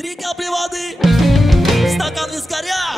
Три капли воды, стакан вискаря,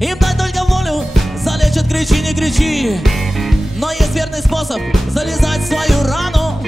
Им дать только волю, залечат, кричи, не кричи. Но есть верный способ залезать в свою рану.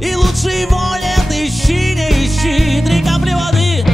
И лучше его нет, ищи, не ищи. Три капли воды,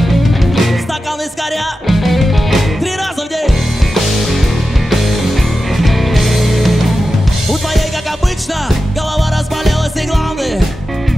стакан искоря Три раза в день. У твоей, как обычно, голова разболелась и главное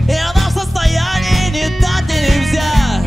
И она в состоянии не дать и не взять.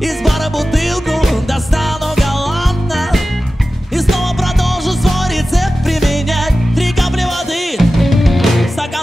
Из бара бутылку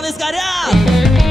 стакан искоря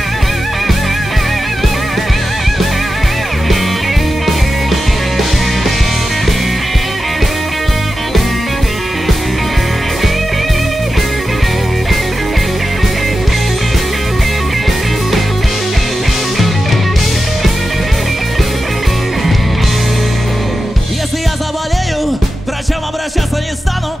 врачам обращаться не стану?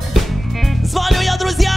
Звоню я друзьям,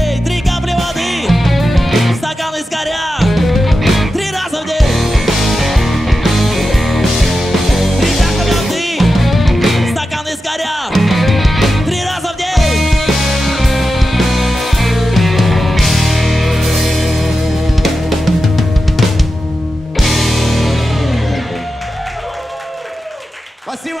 Спасибо!